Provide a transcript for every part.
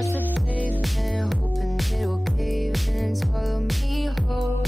across the pavement, hoping it will cave and swallow me whole.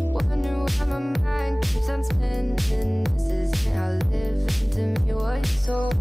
Wonder why my mind keeps on spinning. This is how living to me was sold.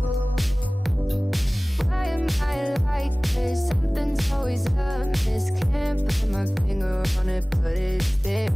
Why am I like this? Something's always amiss. Can't put my finger on it, but it's there.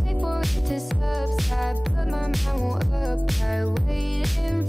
Wait for it to subside, but my mind won't apply. Waiting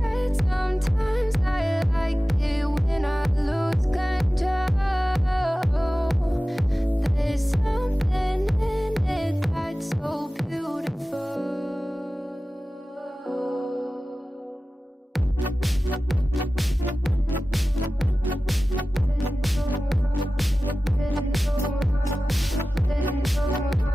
sometimes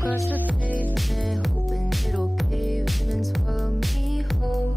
across the pavement, hoping it'll cave in and swallow me whole.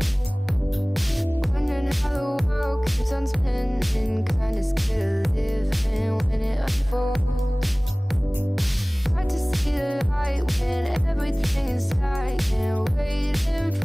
Wondering how the world keeps on spinning, kinda scared of living when it unfolds. Hard to see the light when everything is dying, waiting for.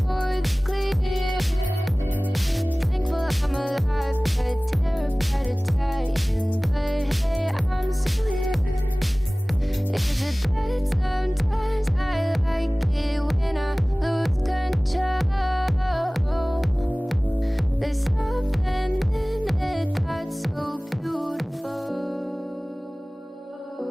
There's something in it that's so beautiful.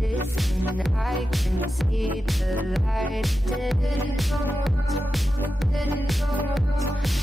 Listen, I can see the light.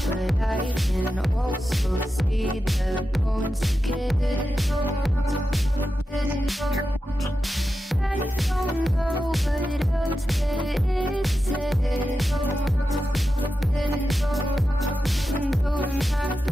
But I can also see the bones. I don't know what else Thank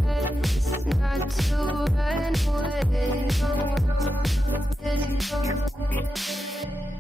you.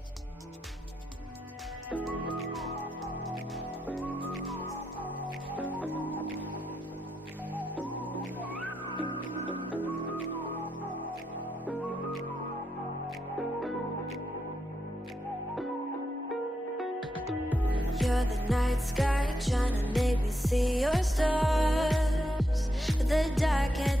trying to make me see your stars. But the dark can't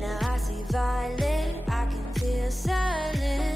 Now I see violet, I can feel silence.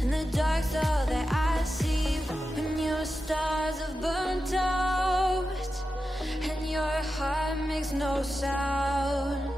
And the dark's all that I see When your stars have burnt out. And your heart makes no sound.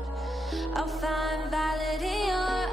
I'll find violet in your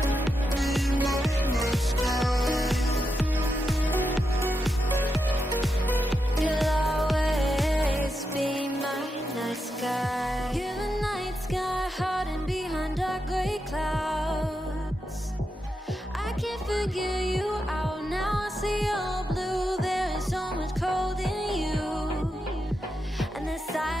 side